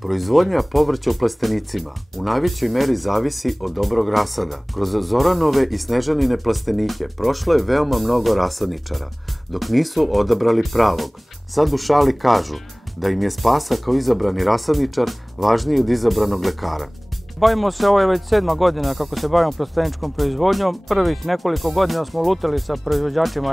Proizvodnja povrća u plastenicima u najvećoj meri zavisi od dobrog rasada. Kroz Zoranove i Snežanine plastenike prošlo je veoma mnogo rasadničara, dok nisu odabrali pravog. Sad u šali kažu da im je spasa kao izabrani rasadničar važniji od izabranog lekara. Bavimo se, ovo je već sedma godina kako se bavimo plasteničkom proizvodnjom. Prvih nekoliko godina smo lutali sa proizvođačima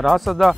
rasada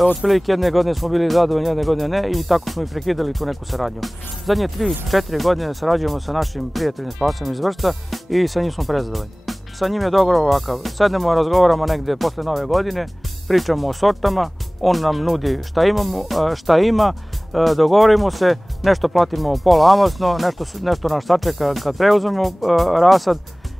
otprilike jedne godine smo bili zadovoljni, jedne godine ne i tako smo i prekidali tu neku saradnju. Zadnje tri, četiri godine sarađujemo sa našim prijateljem Spasom iz Vršta i sa njim smo prezadovoljni. Sa njim je dogovor ovakav. Sednemo, razgovaramo negde posle nove godine, pričamo o sortama, on nam nudi šta, imamo, e, šta ima, e, dogovorimo se, nešto platimo pola amasno, nešto, nešto nas sačeka kad preuzmemo rasad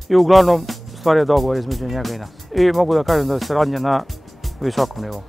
i uglavnom stvar je dogovor između njega i nas. I mogu da kažem da je saradnja na visokom nivou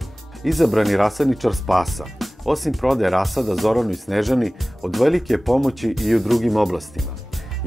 izabrani rasadničar spasa. Osim prodaje rasada Zoranu i Snežani, od velike pomoći i u drugim oblastima.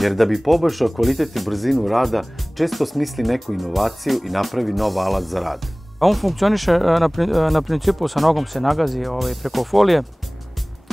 Jer da bi poboljšao kvalitet i brzinu rada, često smisli neku inovaciju i napravi nov alat za rad. On funkcioniše e, e, na, principu sa nogom se nagazi ovaj, preko folije.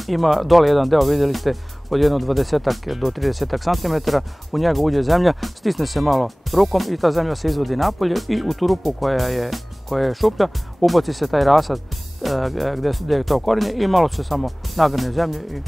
Ima dole jedan deo, vidjeli ste, od jedno 20 do 30 cm, u njega uđe zemlja, stisne se malo rukom i ta zemlja se izvodi napolje i u tu rupu koja je koja je šuplja, ubaci se taj rasad e, gdje, je to korenje i malo se samo nagrne zemlje i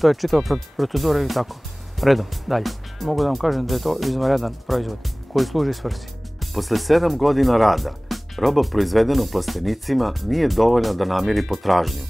to je čitava procedura i tako, redom, dalje. Mogu da vam kažem da je to izvanredan proizvod koji služi svrsi. Posle sedam godina rada, roba proizvedena u plastenicima nije dovoljna da namiri potražnju.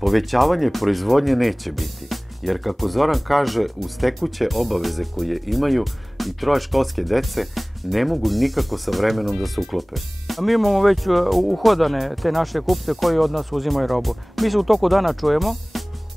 Povećavanje proizvodnje neće biti, jer kako Zoran kaže, uz tekuće obaveze koje imaju i troje školske dece ne mogu nikako sa vremenom da se uklope. Mi imamo već e, uhodane te naše kupce koji od nas uzimaju robu. Mi se u toku dana čujemo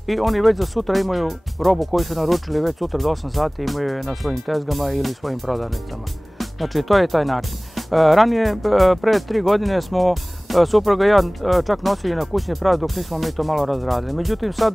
i oni već za sutra imaju robu koju su naručili već sutra do 8 sati imaju je na svojim tezgama ili svojim prodavnicama. Znači to je taj način. E, ranije, e, pre tri godine smo supruga i ja čak nosili na kućni prav dok nismo mi to malo razradili. Međutim sad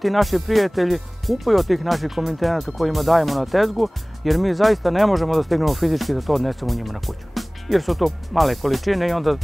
ti naši prijatelji kupuju od tih naših komintenata kojima dajemo na tezgu jer mi zaista ne možemo da stignemo fizički da to odnesemo njima na kuću jer su to male količine i onda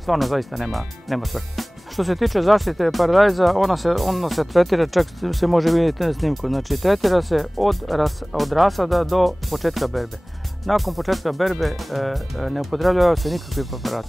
stvarno zaista nema, nema svrhe. Što se tiče zaštite paradajza, ona se, tretira, čak se može vidjeti na snimku, znači tretira se od, od rasada do početka berbe. Nakon početka berbe e, e, ne upotrebljava se nikakvi preparati,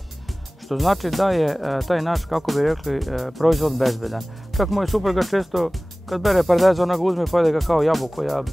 što znači da je e, taj naš, kako bi rekli, proizvod bezbedan. Čak moj supruga često kad bere paradajza, ona ga uzme i pojede ga kao jabuko, ja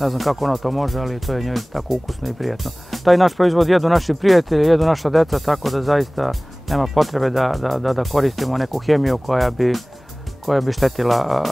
ne znam kako ona to može, ali to je njoj tako ukusno i prijatno. Taj naš proizvod jedu naši prijatelji, jedu naša deca, tako da zaista nema potrebe da, da, da koristimo neku hemiju koja bi, koja bi štetila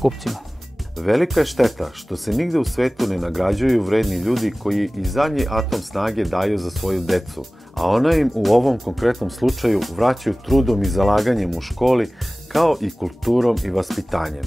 kupcima. Velika je šteta što se nigde u svetu ne nagrađuju vredni ljudi koji i zadnji atom snage daju za svoju decu, a ona im u ovom konkretnom slučaju vraćaju trudom i zalaganjem u školi kao i kulturom i vaspitanjem.